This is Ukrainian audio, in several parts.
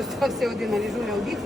остався один на ліжуля обід.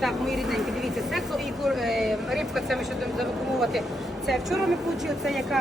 Так, мої рідненькі, дивіться, це і е, рибка, це ми ще будемо завакумувати. Це вчора ми получили, це яка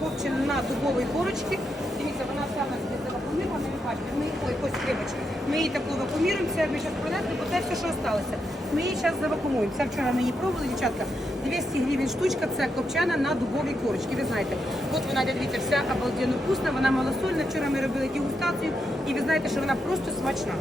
копчена на дубовій корочці. Дивіться, вона саме завакумірована, ви бачите, ми ой, ось рибочка. Ми її таку вакууміруємо, це ми зараз принесли, бо це все, що залишилося. Ми її зараз завакумуємо. Це вчора ми її пробували, дівчатка. 200 гривень штучка, це копчена на дубовій корочці. Ви знаєте, от вона, дивіться, вся обалденно вкусна, вона малосольна. Вчора ми робили дегустацію, і ви знаєте, що вона просто смачна.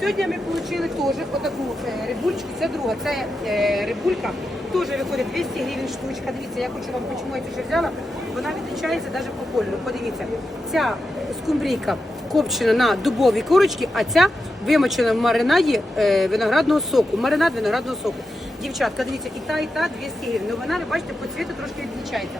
Сьогодні ми отримали теж отаку е, рибульку, це друга, це е, рибулька, теж виходить 200 гривень штучка. Дивіться, я хочу вам, чому я ще взяла, вона відрізняється навіть по кольору. Подивіться, ця скумбрійка копчена на дубовій корочці, а ця вимочена в маринаді е, виноградного соку. Маринад виноградного соку. Дівчатка, дивіться, і та, і та 200 гривень. Ну вона, ви бачите, по цвіту трошки відрізняється.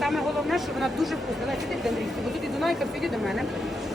Саме головне, що вона дуже вкусна. Чотири Андрійські, бо тут і Дунайка, піди до мене.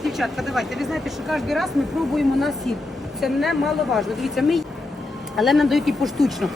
Дівчатка, давайте. Ви знаєте, що кожен раз ми пробуємо на сіль. Це немаловажно. Дивіться, ми але нам дають і поштучно.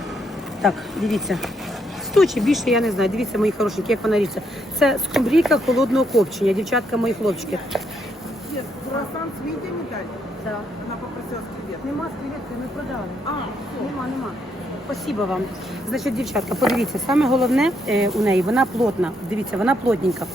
Так, дивіться. Стучі більше я не знаю. Дивіться, мої хорошенькі, як вона ріться. Це скумбрійка холодного копчення, дівчатка, мої хлопчики. Круассан с мидией не. Так. Она попросила креветкой. Нема скелетки, ми продали. А, все. Нема, нема. Спасибо вам. Значить, дівчатка, подивіться, саме головне е, у неї, вона плотна. Дивіться, вона плотненька.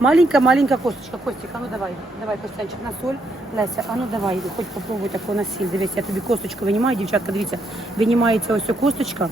Маленька, маленька косточка. Костик, а ну давай, давай, Костянчик, на соль. Леся, а ну давай, хоч попробуй таку на сіль. Дивіться, я тобі косточку винімаю, дівчатка, дивіться, винімається ось ця косточка.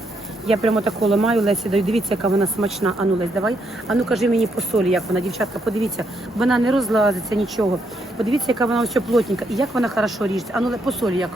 Я прямо таку ламаю, Лесі даю. Дивіться, яка вона смачна. А ну, Лесь, давай. А ну кажи мені по солі, як вона, дівчатка, подивіться. Вона не розлазиться нічого. Подивіться, яка вона ось плотненька. І як вона хорошо ріжеться. А ну, по солі як?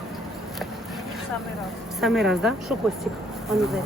Самый раз. Самий раз, да? Що Костік? А ну де?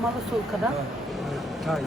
Малосолка, да? Вона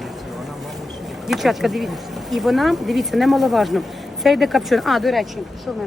малосольна. Дівчатка, дивіться. І вона, дивіться, немаловажно. Це йде копчена. А, до речі, що ми?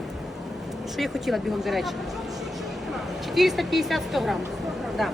Що я хотіла бігом, до речі? 450 100 грам. Да.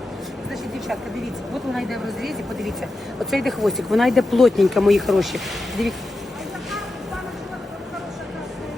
Значить, дівчатка, дивіться, от вона йде в розрізі, подивіться. Оце йде хвостик, вона йде плотненька, мої хороші. Дивіться.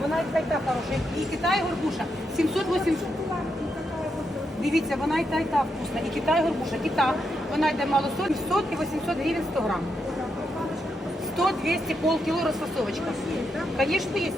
Вона і та, і та хороша. І Китай горбуша 780. Дивіться, вона і та, і та вкусна. І Китай горбуша, і та. Вона йде малосоль, 100 і 800 гривень 100 грам. 100, 200, полкило розфасовочка. Конечно, есть.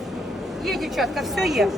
Є, дівчатка, все є.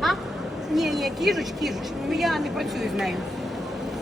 А? Ні, ні, кіжуч, кіжуч. Ну, я не працюю з нею.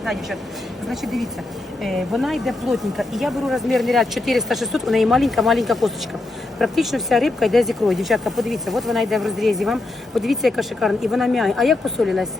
Да, дівчатка. Значить, дивіться, е, вона йде плотненька. І я беру розмірний ряд 400-600, у неї маленька-маленька косточка. Практично вся рибка йде з ікрою. Дівчатка, подивіться, от вона йде в розрізі вам. Подивіться, яка шикарна. І вона м'яє. А як посолилась?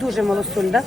Дуже малосоль, да?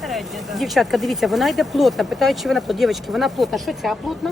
Дівчатка, дивіться, вона йде плотна. Питають, чи вона плотна. Дівчатки, вона плотна. Що ця плотна?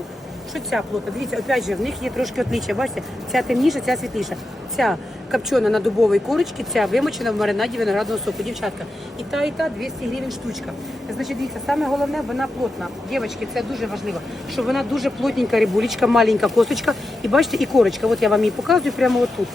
Що ця плотна? Дивіться, опять же, в них є трошки отличия. Бачите, ця темніша, ця світліша. Ця копчена на дубовій корочці, ця вимочена в маринаді виноградного соку. Дівчатка. І та, і та 200 гривень штучка. Значить, дивіться, саме головне, вона плотна. Дівчатки, це дуже важливо, що вона дуже плотненька рибулечка, маленька косточка. І бачите, і корочка. От я вам її показую прямо отут.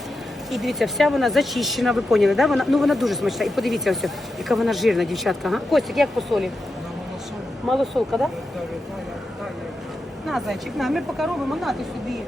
І дивіться, вся вона зачищена, ви поняли, да? Вона, ну вона дуже смачна. І подивіться ось, яка вона жирна, дівчатка. Ага. Костик, як по солі? Малосолка, да? На, зайчик, на, ми поки робимо, на ти собі.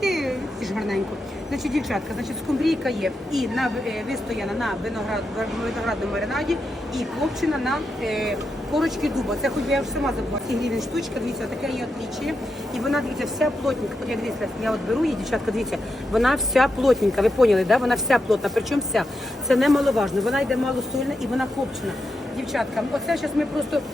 Ти, ти ж гарненько. Значить, дівчатка, значить, скумбрійка є і на е, вистояна на виноград, виноградному маринаді, і копчена на е, корочки дуба. Це хоч би я вже сама забула. 7 гривень штучка, дивіться, таке є отличие. І вона, дивіться, вся плотненька. От я дивіться, я от беру її, дівчатка, дивіться, вона вся плотненька. Ви поняли, да? Вона вся плотна. Причому вся. Це немаловажно. Вона йде малосольна і вона копчена. Дівчатка, оце зараз ми просто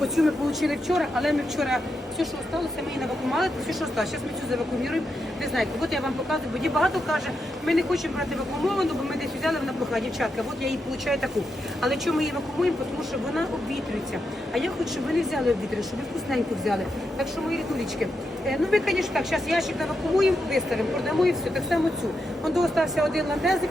оцю ми отримали вчора, але ми вчора все, що залишилося, ми навакумали, все, що залишилося. Зараз ми цю завакуміруємо. Ви знаєте, от я вам показую, бо багато каже, ми не хочемо брати вакуумовану, бо ми десь взяли вона плоха. Дівчатка, от я її получаю таку. Але чому ми її вакуумуємо? Тому що вона обвітрюється. А я хочу, щоб ви не взяли обвітрю, щоб ви вкусненьку взяли. Так що мої рідулечки, е, ну ви, звісно, так, зараз ящик навакуумуємо, виставимо, продамо і все. Так само цю. Он остався один ландезик,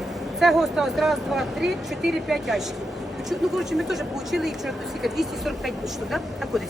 цього осталось раз, два, три, чотири, п'ять ящиків. Ну, коротше, ми теж отримали їх вчора 245 штук, так? Так, кудись.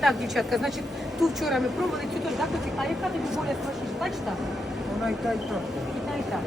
Так, дівчатка, значить, ту вчора ми пробували, цю теж, так, Котик? а яка тобі боля страшніша, бачите? чи? Вона і та, і та. І та, і та.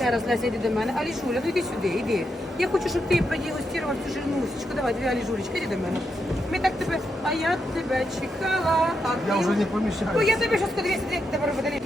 Ще раз, Леся, йди до мене. Аліжуля, ну йди сюди, йди. Я хочу, щоб ти продегустував цю жирнусечку. Давай, дві Аліжулечки, йди до мене. Ми так тебе, а я тебе чекала. А Я ти- вже не поміщаю. Ну, я тебе щось подивися, де тебе робити.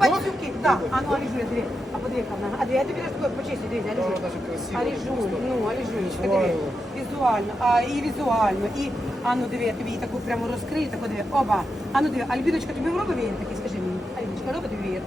Дивись. Опа, цюки. Так, а ну, Аліжуля, диви. А подиви, яка вона. А диви, я тобі розповім, почисти, дивись, Вона Аліжуля. даже красива. Ну, Аліжулечка, диви. Візуально. А і візуально, і а ну диви, я тобі її таку прямо розкрию, таку диви. Оба. А ну диви, Альбіночка, тобі робить веєр такий, скажи мені. Альбіночка, робить тобі веєр?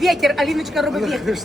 Вітер, Аліночка робить вітер.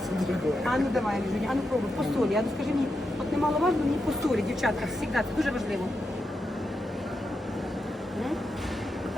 А ну давай, Аліжуня, а ну пробуй, по солі, а ну скажи мені, от нема немаловажно, мені по солі, дівчатка, завжди, це дуже важливо. М?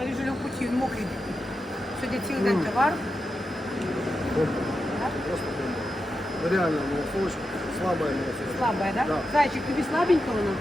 Він же в путі, мокрий. Сьогодні цілий день товар. Просто бомба. Ну, реально, малосолочка, слабая малосолочка. Слабая, да? Да. Зайчик, тобі слабенько вона?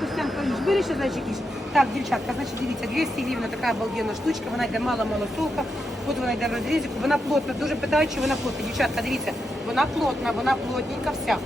Костянка, їж, бери ще зайчик їж. Так, дівчатка, значить, дивіться, 200 гривень така обалденна штучка, вона йде мало-мало солка, от вона йде в розрізку, вона плотна, дуже питають, чи вона плотна. Дівчатка, дивіться, вона плотна, вона плотненька вся.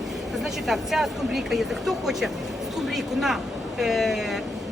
Значить так, ця скумбрійка є. Хто хоче скумбрійку на,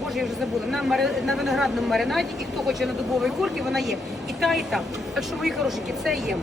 боже, я вже забула, на, мари- на виноградному маринаді, і хто хоче на дубовій курці, вона є. І та, і та. Так що, мої хорошенькі, це є.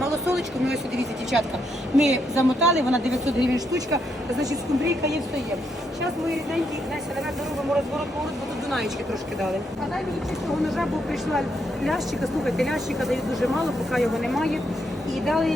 Малосолочку, ми ось дивіться, дівчатка. Ми замотали, вона 900 гривень штучка, значить скумбрійка є, все є. Зараз мої рідненькі, Настя, наверное, робимо розворот поворот, бо тут дунаєчки трошки дали. А дай мені чистого ножа, бо прийшла лящика, слухайте, лящика дають дуже мало, поки його немає. І дали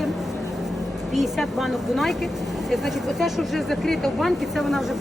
50 банок Дунайки. Це, Значить, оце, що вже закрита в банки, це вона вже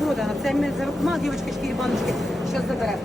продана. Це ми зарахували, дівчатка, 4 баночки, зараз забере.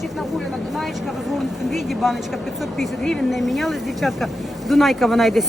Значить, нагулена Дунаєчка в розгорнутому віді, баночка 550 гривень, не мінялась, дівчатка. Дунайка вона йде,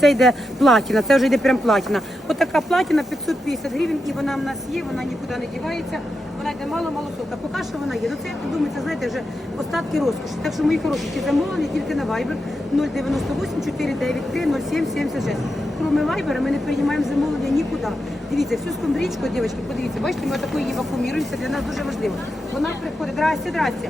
це йде платіна, це вже йде прям платіна. От така платіна 550 гривень, і вона в нас є, вона нікуди не дівається, вона йде мало-мало сока. Поки що вона є. Ну це, як ви думаєте, знаєте, вже остатки розкоші. Так що, мої хороші, замовлені тільки на Viber 098 493 07 76. Кроме Viber ми не приймаємо замовлення нікуди. Дивіться, всю скумбрічку, дівчатки, подивіться, бачите, ми таку її вакууміруємо, це для нас дуже важливо. Вона приходить, здрасте, здрасте.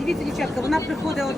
Дивіться, дівчатка, вона приходить от...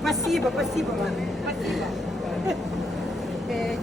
Спасибо, спасибо вам. Е,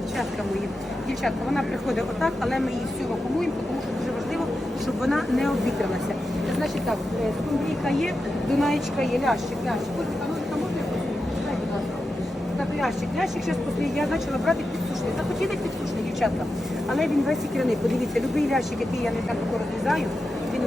Дівчатка мої, дівчатка, вона приходить отак, але ми її всю вакуумуємо, тому що дуже важливо, щоб вона не обвітрилася. Значить так, е, скумбрійка є, дунаєчка є, лящик, лящик. Можна. Так, лящик, лящик зараз після я почала брати підсушений. Захотіли підсушений, дівчатка. Але він весь ікряний. Подивіться, любий лящик, який я не так розрізаю,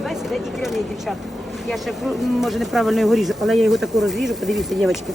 весь іде ікряний, дівчатка. Я ще може неправильно його ріжу, але я його тако розріжу. Подивіться, дівчатки.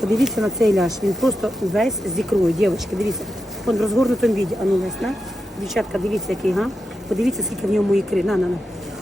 Подивіться на цей ляш. Він просто увесь з ікрою. Дівчатки, дивіться. Он в розгорнутому віді. А ну весь, на. Дівчатка, дивіться, який, га? Подивіться, скільки в ньому ікри. На, на, на.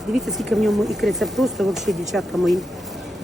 Дивіться, скільки в ньому ікри. Це просто взагалі, дівчатка мої.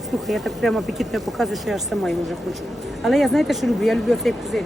Слухай, я так прямо апетитно показую, що я аж сама його вже хочу. Але я знаєте, що люблю? Я люблю цей пузир.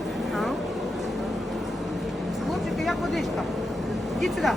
Хлопчики, як водичка? Ідіть сюди.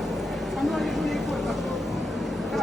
А Він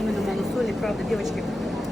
іменно малосольний, правда, дівчатки.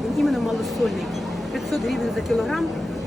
Він іменно малосольний. 500 гривень за кілограм.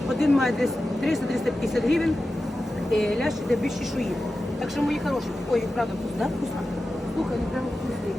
Один має десь 300-350 гривень. Е, Лящ іде без чешуї. Так що, мої хороші, ой, правда, вкусно? Вкусно? Слухай, ну прямо вкусний.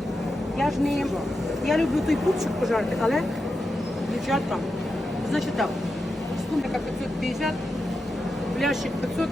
Я ж не... Я люблю той пупчик пожарити, але, дівчатка, значить так, скумбрика 550, лящик 500, і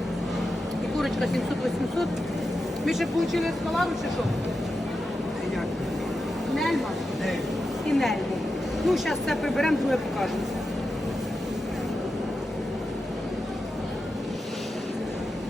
курочка 700-800. Ми ще отримали скалару чи що? Нельма і нельму. Ну, зараз це приберемо, друге покажемо.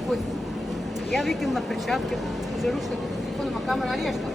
Ось, я викинула перчатки, вже рушники з телефоном, а камера Олежка.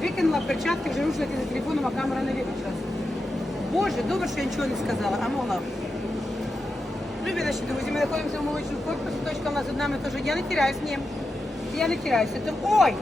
Викинула перчатки, вже рушники з телефоном, а камера не виключилась. Боже, добре, що я нічого не сказала, а могла. Любі наші друзі, ми знаходимося в молочному корпусі, точка у нас одна, ми теж, я не тіряюсь, ні. Я не тіряюся. То, ой,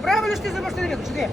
правильно ж ти забув, що не виключити. Де?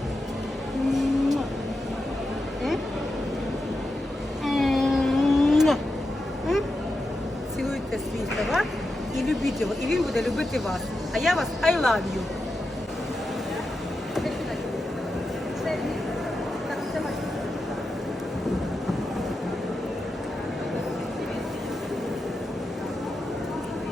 Цілуйте свій товар і любіть його, і він буде любити вас. А я вас I love you.